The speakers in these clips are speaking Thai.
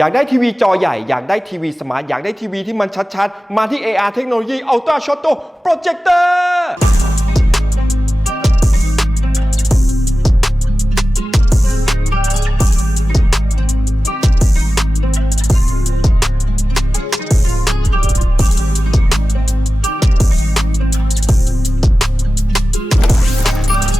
อยากได้ทีวีจอใหญ่ อยากได้ทีวีสมาร์ท อยากได้ทีวีที่มันชัดๆ มาที่ AR เทคโนโลยี Ultra Shotto Projector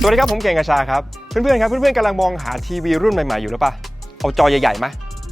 สวัสดีครับ ผมเก่งกระชาครับ เพื่อนๆครับ เพื่อนๆกำลังมองหาทีวีรุ่นใหม่ๆอยู่หรือปะเอาจอใหญ่ๆไหม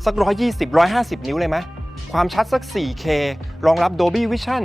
สัก 120 150 นิ้วเลยไหมความชัดสัก 4K รองรับ Dolby Vision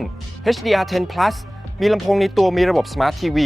HDR10 Plus มีลำโพงในตัวมีระบบ Smart TV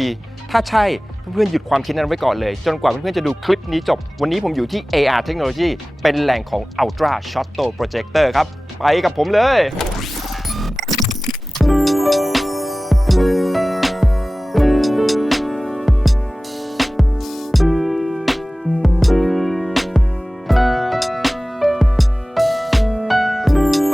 ถ้าใช่เพื่อนๆ หยุดความคิดนั้นไว้ก่อนเลย จนกว่าเพื่อนๆ จะดูคลิปนี้จบ วันนี้ผมอยู่ที่ AR Technology เป็นแหล่งของ Ultra Shotto Projector ครับ ไปกับผมเลย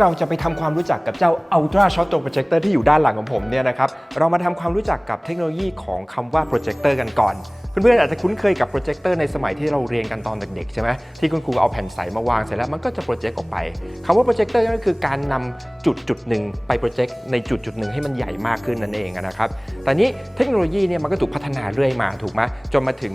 เราจะไปทำความรู้จักกับเจ้า Ultra Shotto Projector ที่อยู่ด้านหลังของผมเนี่ยนะครับ เรามาทำความรู้จักกับเทคโนโลยีของคำว่าโปรเจคเตอร์กันก่อน เพื่อนๆอาจจะคุ้นเคยกับโปรเจคเตอร์ในสมัยที่เราเรียนกันตอนเด็กๆใช่ไหมที่คุณครูเอาแผ่นใสมาวางเสร็จแล้วมันก็จะโปรเจกต์ออกไปคำว่าโปรเจคเตอร์ก็คือการนำจุดจุดหนึ่งไปโปรเจกต์ในจุดจุดหนึ่งให้มันใหญ่มากขึ้นนั่นเองนะครับแต่นี้เทคโนโลยีเนี่ยมันก็ถูกพัฒนาเรื่อยมาถูกไหมจนมาถึง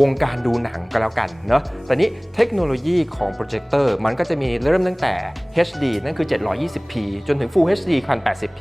วงการดูหนังก็แล้วกันเนาะแต่นี้เทคโนโลยีของโปรเจคเตอร์มันก็จะมีเริ่มตั้งแต่ HD นั่นคือ 720p จนถึง Full HD 1080p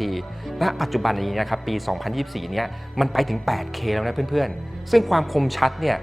ณปัจจุบันนี้นะครับปี 2024 เนี่ยมันไปถึง 8K แล้วนะเพื่อนๆ ซึ่งความคมชัดเนี่ย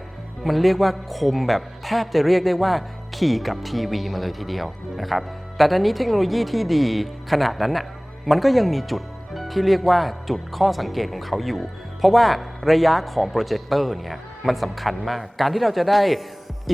มันเรียกว่าคมแบบแทบจะเรียกได้ว่าขี่กับทีวีมาเลยทีเดียวนะครับแต่ตอนนี้เทคโนโลยีที่ดีขนาดนั้นน่ะมันก็ยังมีจุดที่เรียกว่าจุดข้อสังเกตของเขาอยู่ เพราะว่าระยะของโปรเจคเตอร์เนี่ยมันสำคัญมาก การที่เราจะได้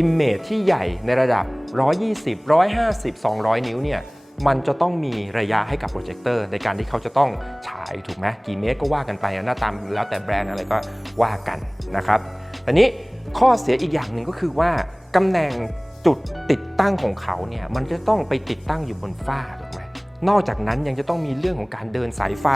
Image ที่ใหญ่ในระดับ 120 150 200 นิ้วเนี่ย มันจะต้องมีระยะให้กับโปรเจคเตอร์ในการที่เขาจะต้องฉายถูกไหมกี่เมตรก็ว่ากันไปนะหน้าตามแล้วแต่แบรนด์อะไรก็ว่ากันนะครับแต่นี้ข้อเสียอีกอย่างหนึ่งก็คือว่าตำแหน่งจุดติดตั้งของเขาเนี่ยมันจะต้องไปติดตั้งอยู่บนฝ้าถูกไหมนอกจากนั้นยังจะต้องมีเรื่องของการเดินสายไฟ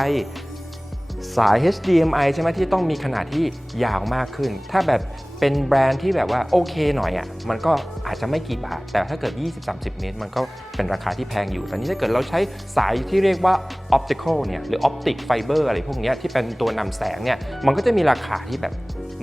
สาย HDMI ใช่ไหมที่ต้องมีขนาดที่ยาวมากขึ้น ถ้าแบบเป็นแบรนด์ที่แบบว่าโอเคหน่อยอะ่ะ มันก็อาจจะไม่กี่บาท แต่ถ้าเกิด 20-30 เมตร มันก็เป็นราคาที่แพงอยู่ แต่นี้ถ้าเกิดเราใช้สายที่เรียกว่า optical เนี่ย หรือ optic fiber อะไรพวกนี้ที่เป็นตัวนำแสงเนี่ย มันก็จะมีราคาที่แบบ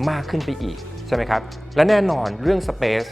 มากขึ้นไปอีก ใช่ไหมครับ และแน่นอนเรื่อง space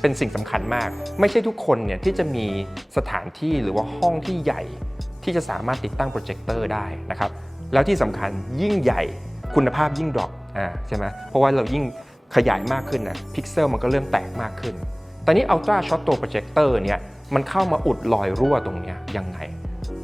เป็นสิ่งสำคัญมาก ไม่ใช่ทุกคนเนี่ยที่จะมีสถานที่หรือว่าห้องที่ใหญ่ที่จะสามารถติดตั้งโปรเจคเตอร์ได้นะครับ แล้วที่สำคัญยิ่งใหญ่คุณภาพยิ่งดรอปอ่าใช่ไหมเพราะว่าเรายิ่งขยายมากขึ้นนะพิกเซลมันก็เริ่มแตกมากขึ้น ตอนนี้ Ultra Shotto Projector เนี่ยมันเข้ามาอุดรอยรั่วตรงนี้ยยังไง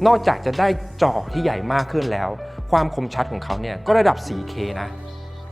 นอกจากจะได้จอที่ใหญ่มากขึ้นแล้ว ความคมชัดของเขาเนี่ยก็ระดับ 4K นะ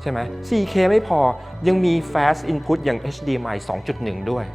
ใช่ไหม 4K ไม่พอยังมี Fast Input อย่าง HDMI 2.1 ด้วย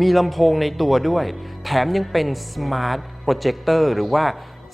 มีลำโพงในตัวด้วย แถมยังเป็น Smart Projector หรือว่า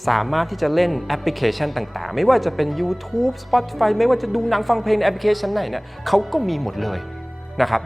สามารถที่จะเล่นแอปพลิเคชันต่างๆ ไม่ว่าจะเป็น YouTube Spotify ไม่ว่าจะดูหนังฟังเพลงในแอปพลิเคชันไหนเนี่ยเขาก็มีหมดเลยนะครับ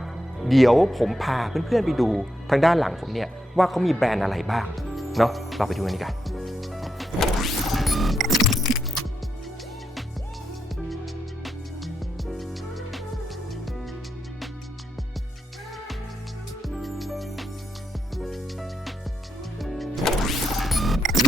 เดี๋ยวผมพาเพื่อนๆไปดูทางด้านหลังผมเนี่ยว่าเขามีแบรนด์อะไรบ้างเนาะเราไปดูกันดีกัน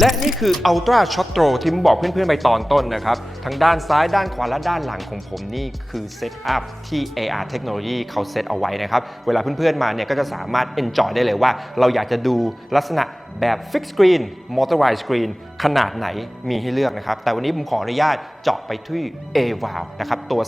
และนี่คือ Ultra Shotro ที่ผมบอกเพื่อนๆ ไปตอนต้นนะครับ ทั้งด้านซ้ายด้านขวาและด้านหลังของผมนี่คือเซตอัพที่ AR Technology เขาเซตเอาไว้นะครับ เวลาเพื่อนๆ มาเนี่ยก็จะสามารถ enjoy ได้เลยว่า เราอยากจะดูลักษณะแบบ Fixed Screen Motorized Screen ขนาดไหนมีให้เลือกนะครับ แต่วันนี้ผมขออนุญาตเจาะไปที่ AVAL นะครับตัว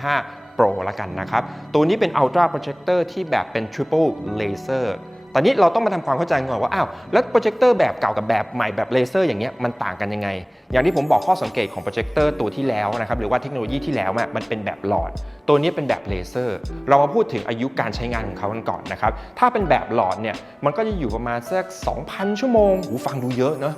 3005 Pro ละกันนะครับ ตัวนี้เป็น Ultra Projector ที่แบบเป็น Triple Laser ตอนนี้เราต้องมาทำความเข้าใจก่อนว่าอ้าวแล้วโปรเจคเตอร์แบบเก่ากับแบบใหม่แบบเลเซอร์อย่างเงี้ยมันต่างกันยังไง อย่างที่ผมบอกข้อสังเกตของโปรเจคเตอร์ตัวที่แล้วนะครับหรือว่าเทคโนโลยีที่แล้วมันเป็นแบบหลอด ตัวนี้เป็นแบบเลเซอร์ เรามาพูดถึงอายุการใช้งานของเขากันก่อนนะครับถ้าเป็นแบบหลอดเนี่ยมันก็จะอยู่ประมาณสัก2,000 ชั่วโมงหูฟังดูเยอะเนาะ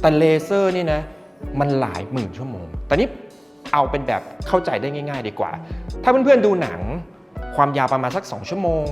แต่เลเซอร์นี่นะมันหลายหมื่นชั่วโมงตอนนี้เอาเป็นแบบเข้าใจได้ง่าย ๆ ดีกว่า ถ้าเพื่อนๆดูหนังความยาวประมาณสัก 2 ชั่วโมง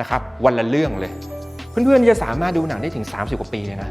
นะครับวันละเรื่องเลย เพื่อนๆจะสามารถดูหนังได้ถึง 30 กว่าปีเลยนะ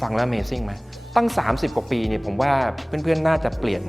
ฟังแล้ว Amazing ไหมตั้ง 30 กว่าปีเนี่ยผมว่าเพื่อนๆน่าจะเปลี่ยน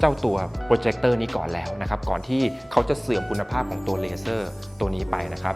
เจ้าตัวโปรเจคเตอร์นี้ก่อนแล้วนะครับ ก่อนที่เขาจะเสื่อมคุณภาพของตัวเลเซอร์ตัวนี้ไปนะครับ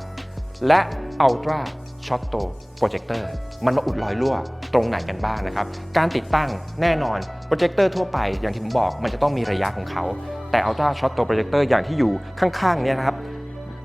และ Ultra Short t o Projector มันมาอุดรอยรั่วตรงไหนกันบ้างนะครับ การติดตั้งแน่นอนโปรเจคเตอร์ทั่วไปอย่างที่ผมบอกมันจะต้องมีระยะของเขา แต่ Ultra Short t o Projector อย่างที่อยู่ข้างๆเนี่ยนะครับ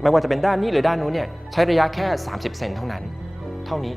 ไม่ว่าจะเป็นด้านนี้หรือด้านนู้นเนี่ยใช้ระยะแค่ 30 เซนเท่านั้น เท่านี้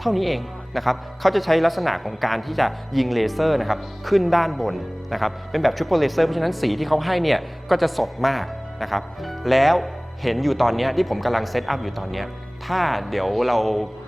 เท่านี้เองนะครับเขาจะใช้ลักษณะของการที่จะยิงเลเซอร์นะครับขึ้นด้านบนนะครับเป็นแบบทริปเปิลเลเซอร์เพราะฉะนั้นสีที่เขาให้เนี่ยก็จะสดมากนะครับแล้วเห็นอยู่ตอนนี้ที่ผมกำลังเซตอัพอยู่ตอนนี้ถ้าเดี๋ยวเรา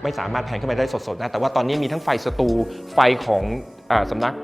ไม่สามารถแพนขึ้นไปได้สดๆนะแต่ว่าตอนนี้มีทั้งไฟสตูไฟของอสำนัก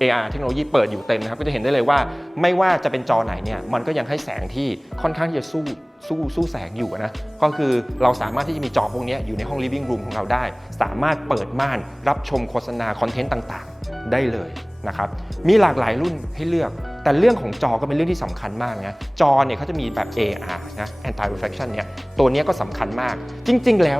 AR เทคโนโลยีเปิดอยู่เต็มนะครับก็จะเห็นได้เลยว่าไม่ว่าจะเป็นจอไหนเนี่ยมันก็ยังให้แสงที่ค่อนข้างที่จะสู้ สู้สู้แสงอยู่นะ ก็คือเราสามารถที่จะมีจอพวกนี้อยู่ในห้อง living room ของเราได้ สามารถเปิดม่านรับชมโฆษณาคอนเทนต์ต่างๆ ได้เลยนะครับ มีหลากหลายรุ่นให้เลือก แต่เรื่องของจอก็เป็นเรื่องที่สำคัญมากนะจอเนี่ยเขาจะมีแบบ AR นะ anti reflection เนี่ยตัวนี้ก็สำคัญมาก จริง ๆ แล้ว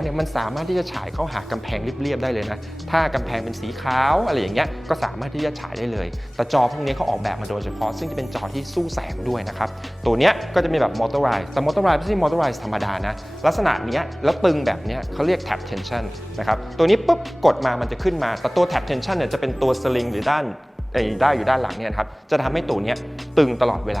เนี่ยมันสามารถที่จะฉายเข้าหากำแพงเรียบๆได้เลยนะถ้ากำแพงเป็นสีขาวอะไรอย่างเงี้ยก็สามารถที่จะฉายได้เลย แต่จอพวกนี้เขาออกแบบมาโดยเฉพาะ ซึ่งจะเป็นจอที่สู้แสงด้วยนะครับตัวนี้ก็จะมีแบบ motorized แต่ motorized ไม่ใช่ motorized ธรรมดานะลักษณะเนี้ยแล้วตึงแบบเนี้ยเขาเรียก tap tension นะครับตัวนี้ปุ๊บกดมามันจะขึ้นมา แต่ตัว tap tension เนี่ยจะเป็นตัวสลิงหรือด้าน ไอ้ได้อยู่ด้านหลังเนี่ยครับจะทำให้ตัวเนี้ยตึงตลอดเวล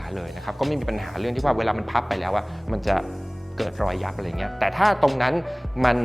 าเลยนะครับก็ไม่มีปัญหาเรื่องที่ว่าเวลามันพับไปแล้วอะมันจะเกิดรอยยับอะไรเงี้ยแต่ถ้าตรงนั้นมัน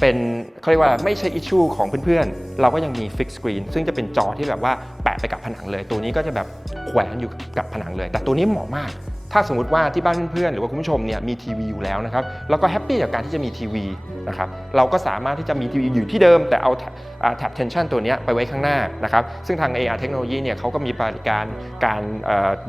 เป็นเขาเรียกว่าไม่ใช่อิชชูของเพื่อนๆ เราก็ยังมีฟิกสกรีนซึ่งจะเป็นจอที่แบบว่าแปะไปกับผนังเลย ตัวนี้ก็จะแบบแขวนอยู่กับผนังเลย แต่ตัวนี้เหมาะมาก ถ้าสมมติว่าที่บ้านเพื่อนๆหรือว่าคุณผู้ชมเนี่ยมีทีวีอยู่แล้วนะครับแล้วก็แฮปปี้กับการที่จะมีทีวีนะครับเราก็สามารถที่จะมีทีวีอยู่ที่เดิม แต่เอาแท็บเทนชันตัวนี้ไปไว้ข้างหน้านะครับซึ่งทาง AR เทคโนโลยีเนี่ยเขาก็มีบริการการ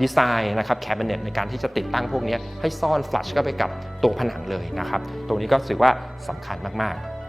ดีไซน์นะครับแคบิเนตในการที่จะติดตั้งพวกนี้ให้ซ่อนฟลัชเข้าไปกับตัวผนังเลยนะครับตัวนี้ก็ถือว่าสำคัญมากๆ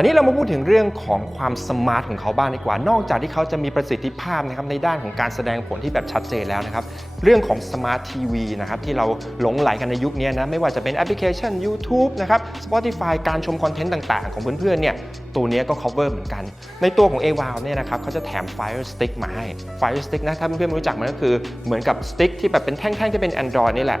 อนนี้เรามาพูดถึงเรื่องของความสมาร์ทของเขาบ้างดีกว่า นอกจากที่เขาจะมีประสิทธิภาพนะครับในด้านของการแสดงผลที่แบบชัดเจนแล้วนะครับ เรื่องของสมาร์ททีวีนะครับที่เราหลงไหลกันในยุคนี้นะไม่ว่าจะเป็นแอปพลิเคชัน YouTube นะครับ Spotify การชมคอนเทนต์ต่างๆ ของเพื่อนๆเนี่ยตัวนี้ก็ cover เหมือนกัน ในตัวของ a w o w เนี่ยนะครับเขาจะแถม Fire Stick มาให้ Fire Stick นะถ้าเพื่อนๆรู้จักมันก็คือเหมือนกับสติ๊กที่แบบเป็นแท่งๆที่เป็น Android นี่แหละ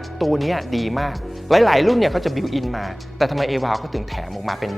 ตัวนี้ดีมาก หลายๆ รุ่นเนี่ยเขาจะ built in มา แต่ทำไม a w o w เขาถึงแถมออกมาเป็น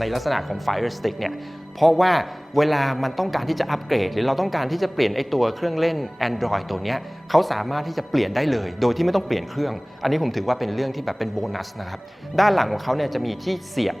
ในลักษณะของ Fire Stick เนี่ยเพราะว่าเวลามันต้องการที่จะอัปเกรด หรือเราต้องการที่จะเปลี่ยนไอตัวเครื่องเล่น Android ตัวเนี้ยเขาสามารถที่จะเปลี่ยนได้เลย โดยที่ไม่ต้องเปลี่ยนเครื่อง อันนี้ผมถือว่าเป็นเรื่องที่แบบเป็นโบนัสนะครับด้านหลังของเขาเนี่ยจะมีที่เสียบ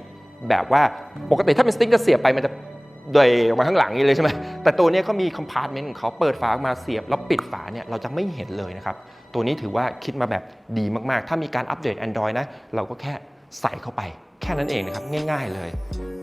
แบบว่าปกติถ้าเป็นสติ๊กจะเสียบไปมันจะโดยออกมาข้างหลังนี่เลยใช่ไหมแต่ตัวเนี้ยเขามีคอมพาร์ตเมนต์ของเขาเปิดฝาออกมาเสียบ แล้วปิดฝาเนี่ยเราจะไม่เห็นเลยนะครับ ตัวนี้ถือว่าคิดมาแบบดีมากๆ ถ้ามีการอัปเดต Android นะ เราก็แค่ใส่เข้าไป แค่นั้นเองนะครับง่าย ๆเลย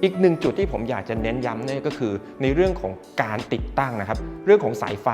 อีกหนึ่งจุดที่ผมอยากจะเน้นย้ำเนี่ยก็คือ ในเรื่องของการติดตั้งนะครับ เรื่องของสายไฟ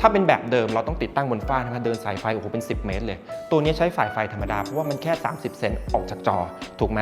ถ้าเป็นแบบเดิมเราต้องติดตั้งบนฟ้านะครับเดินสายไฟโอ้โหเป็น 10 เมตรเลย ตัวนี้ใช้สายไฟธรรมดาเพราะว่ามันแค่ 30 เซนออกจากจอ ถูกไหม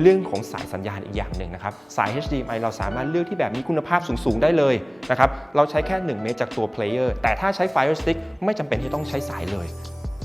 เรื่องของสายสัญญาณอีกอย่างหนึ่งนะครับสาย HDMI เราสามารถเลือกที่แบบมีคุณภาพสูงๆได้เลยนะครับเราใช้แค่ 1 เมตรจากตัว Player แต่ถ้าใช้ Fire Stick ไม่จำเป็นที่ต้องใช้สายเลย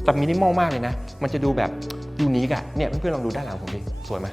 จะมินิมอลมากเลยนะ มันจะดูแบบยูนิคอะเนี่ยเพื่อนๆลองดูด้านหลังผมดิ สวยไหม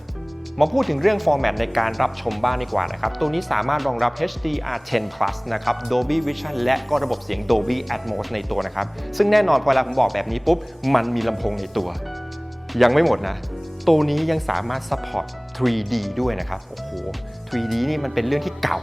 มาพูดถึงเรื่องฟอร์แมตในการรับชมบ้างดีกว่านะครับ ตัวนี้สามารถรองรับ HDR10 Plus นะครับ Dolby Vision และก็ระบบเสียง Dolby Atmos ในตัวนะครับ ซึ่งแน่นอนพอเวลาผมบอกแบบนี้ปุ๊บ มันมีลำโพงในตัว ยังไม่หมดนะ ตัวนี้ยังสามารถ support 3D ด้วยนะครับ โอ้โห 3D นี่มันเป็นเรื่องที่เก่า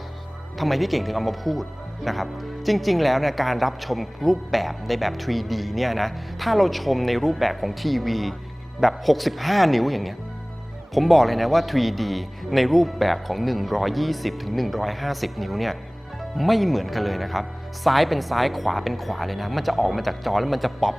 ทำไมพี่เก่งถึงเอามาพูดนะครับจริง ๆ แล้วเนี่ยการรับชมรูปแบบในแบบ 3D เนี่ยนะถ้าเราชมในรูปแบบของทีวีแบบ 65 นิ้วอย่างเนี้ย ผมบอกเลยนะว่า 3D ในรูปแบบของ 120 ถึง 150 นิ้วเนี่ยไม่เหมือนกันเลยนะครับ ซ้ายเป็นซ้ายขวาเป็นขวาเลยนะ มันจะออกมาจากจอแล้วมันจะป๊อป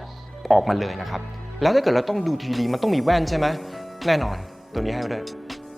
ออกมาเลยนะครับ แล้วถ้าเกิดเราต้องดู 3D มันต้องมีแว่นใช่ไหมแน่นอนตัวนี้ให้มาด้วย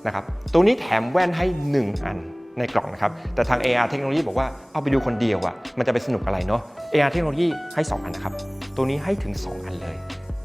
นะครับ ตัวนี้แถมแว่นให้ 1 อันในกล่องนะครับ แต่ทาง AR เทคโนโลยีบอกว่าเอาไปดูคนเดียวอะ่ะมันจะไปสนุกอะไรเนาะ AR เทคโนโลยีให้ 2 อันนะครับ ตัวนี้ให้ถึง 2 อันเลย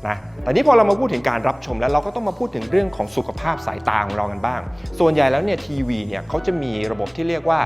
นะแต่นี้พอเรามาพูดถึงการรับชมแล้วเราก็ต้องมาพูดถึงเรื่องของสุขภาพสายตาของเรากันบ้าง ส่วนใหญ่แล้วเนี่ยทีวีเนี่ยเขาจะมีระบบที่เรียกว่า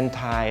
anti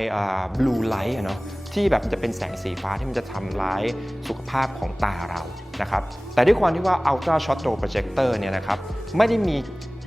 blue light อะเนาะที่แบบจะเป็นแสงสีฟ้าที่มันจะทำร้ายสุขภาพของตาเรานะครับแต่ด้วยความที่ว่า ultra short throw projector เนี่ยนะครับไม่ได้มี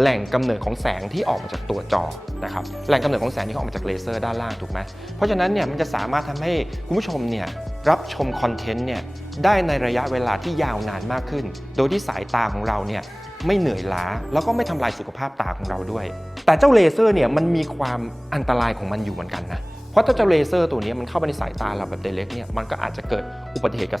แหล่งกำเนิดของแสงที่ออกมาจากตัวจอนะครับแหล่งกำเนิดของแสงที่ออกมาจากเลเซอร์ด้านล่างถูกไหมเพราะฉะนั้นเนี่ยมันจะสามารถทำให้คุณผู้ชมเนี่ยรับชมคอนเทนต์เนี่ยได้ในระยะเวลาที่ยาวนานมากขึ้น โดยที่สายตาของเราเนี่ยไม่เหนื่อยล้า แล้วก็ไม่ทำลายสุขภาพตาของเราด้วย แต่เจ้าเลเซอร์เนี่ยมันมีความอันตรายของมันอยู่เหมือนกันนะเพราะถ้าเจ้าเลเซอร์ตัวนี้มันเข้าไปในสายตาเราแบบเดเล็กเนี่ยมันก็อาจจะเกิดอุบัติเหตุกับ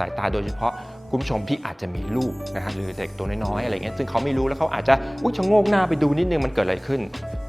สายตาโดยเฉพาะ คุณผู้ชมที่อาจจะมีลูกนะฮะหรือเด็กตัวน้อยๆอะไรเงี้ยซึ่งเขาไม่รู้แล้วเขาอาจจะอุ้ยชะโงกหน้าไปดูนิดนึงมันเกิดอะไรขึ้น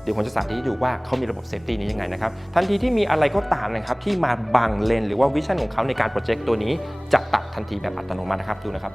เดี๋ยวผมจะสาธิตให้ดูว่าเขามีระบบเซฟตี้นี้ยังไงนะครับทันทีที่มีอะไรก็ตามนะครับที่มาบังเลนหรือว่าวิชั่นของเขาในการโปรเจกต์ตัวนี้จะตัดทันทีแบบอัตโนมัตินะครับดูนะครับ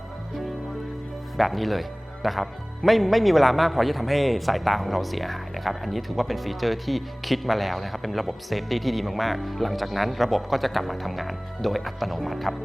แบบนี้เลยนะครับไม่ไม่มีเวลามากพอที่จะทำให้สายตาของเราเสียหายนะครับ อันนี้ถือว่าเป็นฟีเจอร์ที่คิดมาแล้วนะครับ เป็นระบบเซฟตี้ที่ดีมาก ๆ หลังจากนั้นระบบก็จะกลับมาทำงานโดยอัตโนมัติครับ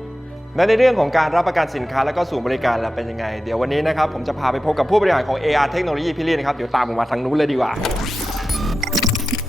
และในเรื่องของการรับประกันสินค้าและก็ศูนย์บริการเราเป็นยังไง เดี๋ยววันนี้นะครับผมจะพาไปพบกับผู้บริหารของ AR เทคโนโลยีพี่ลี่นะครับ เดี๋ยวตามผมมาทางนู้นเลยดีกว่า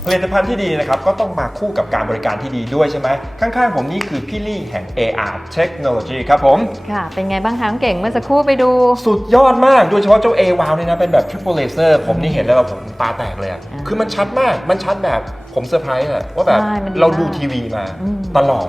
ผลิตภัณฑ์ที่ดีนะครับก็ต้องมาคู่กับการบริการที่ดีด้วยใช่ไหมข้างๆผมนี่คือพี่ลี่แห่ง AR Technology ครับผม ค่ะ เป็นไงบ้างคะน้องเก่งเมื่อสักครู่ไปดู สุดยอดมาก โดยเฉพาะเจ้า A w o w เนี่ยนะ เป็นแบบ Triple Laser ผมนี่เห็นแล้วแบบผมตาแตกเลยอะอ่าคือมันชัดมากมันชัดแบบผมเซอร์ไพรส์อะว่าแบบใช่มันดีเราดูมากทีวีมาอืม ตลอด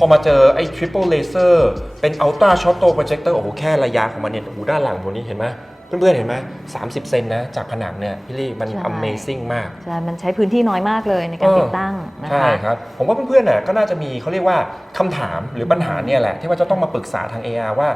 พอมาเจอไอ้ Triple Laser เป็น Ultra Short Projector โอ้โหแค่ระยะของมันเนี่ยโอ้โหด้านหลังผมนี่เห็นไหมเพื่อนๆเห็นไหม30 เซนนะ จากผนังเนี่ยพี่ลี่มัน Amazing มาก ใช่ มันใช้พื้นที่น้อยมากเลยในการเออ ติดตั้งนะใช่คะ ครับ ผมว่าเพื่อนๆน่ะก็น่าจะมีเขาเรียกว่าคำถามหรือปัญหาเนี่ยแหละ ที่ว่าจะต้องมาปรึกษาทาง AR ว่า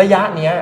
ระยะเนี้ย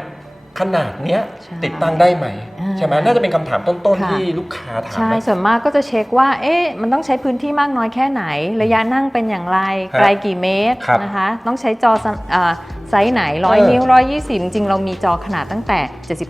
ขนาดเนี้ยใช่ติดตั้งได้ไหม อ่า ใช่ไหมน่าจะเป็นคำถามต้นๆค่ะที่ลูกค้าถามใช่ นะ ส่วนมากก็จะเช็คว่า เอ๊ะ มันต้องใช้พื้นที่มากน้อยแค่ไหน ระยะนั่งเป็นอย่างไรครับไกลกี่เมตรครับนะคะ ต้องใช้จอสเอ่อไซส์ไหนเออ100นิ้ว120จริงๆเรามีจอขนาดตั้งแต่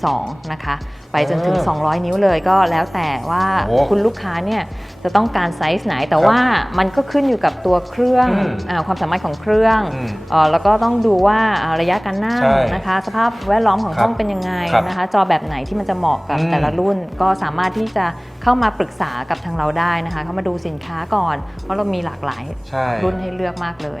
72 นะคะ ไปจนถึงเออ200 นิ้วเลยก็แล้วแต่ว่าโอ้คุณลูกค้าเนี่ยจะต้องการไซส์ไหน แต่ครับว่ามันก็ขึ้นอยู่กับตัวเครื่องอืมอาความสามารถของเครื่องอืมเอ่อแล้วก็ต้องดูว่าอ่าระยะการนั่งใช่นะคะ สภาพแวดล้อมของครับห้องเป็นยังไงครับนะคะ จอแบบไหนที่มันจะเหมาะกับอืมแต่ละรุ่น ก็สามารถที่จะ เข้ามาปรึกษากับทางเราได้นะคะ เข้ามาดูสินค้าก่อน เพราะเรามีหลากหลายใช่ รุ่นให้เลือกมากเลย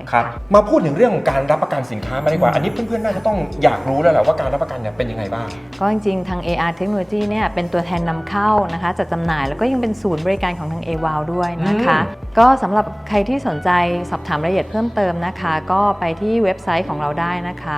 ครับค่ะมาพูดถึงเรื่องของการรับประกันสินค้ามาดีกว่า อันนี้เพื่อนๆ น่าจะต้องอยากรู้แล้วแหละว่าการรับประกันเนี่ยเป็นยังไงบ้าง ก็จริงๆ ทาง AR Technology เนี่ยเป็นตัวแทนนำเข้านะคะจัดจำหน่ายแล้วก็ยังเป็นศูนย์บริการของทาง a w o w ด้วยนะคะ ก็สำหรับใครที่สนใจสอบถามรายละเอียดเพิ่มเติมนะคะ ก็ไปที่เว็บไซต์ของเราได้นะคะ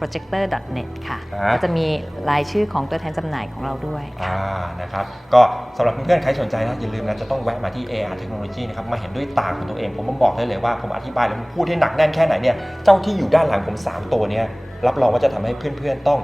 www.arprojector.net ค่ะครับก็จะมีรายชื่อของตัวแทนจำหน่ายของเราด้วย อ่านะครับก็สำหรับเพื่อนๆใครสนใจนะอย่าลืมนะจะต้องแวะมาที่ AR Technology นะครับมาเห็นด้วยตาของตัวเอง ผมมาบอกได้เลยว่าผมอธิบายแล้วผมพูดให้หนักแน่นแค่ไหนเนี่ยเจ้าที่อยู่ด้านหลังผม 3 ตัวเนี่ยรับรองว่าจะทำให้เพื่อนๆต้อง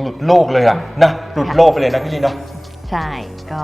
หลุดโลกเลยอะนะหลุดโลกไปเลยนะพี่ลีเนาะ ใช่ ก็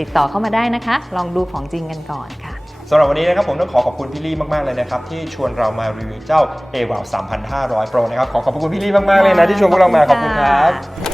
ติดต่อเข้ามาได้นะคะ ลองดูของจริงกันก่อนค่ะ สำหรับวันนี้นะครับผมต้องขอขอบคุณพี่ลี่มากๆเลยนะครับที่ชวนเรามารีวิวเจ้า a w o w 3,500 Pro นะครับขอขอบคุณพี่ลี่มากๆเลยนะที่ชวนพวกเรามาขอบคุณครับ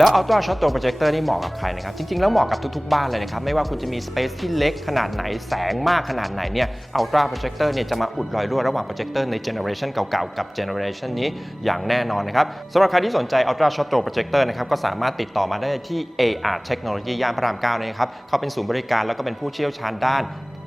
แล้ว Ultra Shot ตัว Projector นี่เหมาะกับใครนะครับ จริง ๆ แล้วเหมาะกับทุกๆ บ้านเลยนะครับ ไม่ว่าคุณจะมี Space ที่เล็กขนาดไหน แสงมากขนาดไหนเนี่ย Ultra Projector เนี่ยจะมาอุดรอยรั่วระหว่าง Projector ใน Generation เก่าๆ กับ Generation นี้อย่างแน่นอนนะครับสำหรับใครที่สนใจ Ultra Shot ตัว Projector นะครับ ก็สามารถติดต่อมาได้ที่ AR Technology ย่านพระราม9นะครับ เขาเป็นศูนย์บริการแล้วก็เป็นผู้เชี่ยวชาญด้าน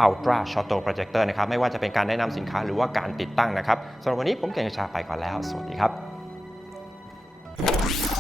Ultra Shot Projector นะครับ ไม่ว่าจะเป็นการแนะนำสินค้าหรือว่าการติดตั้งนะครับสำหรับวันนี้ผมเก่งชาไปก่อนแล้ว สวัสดีครับ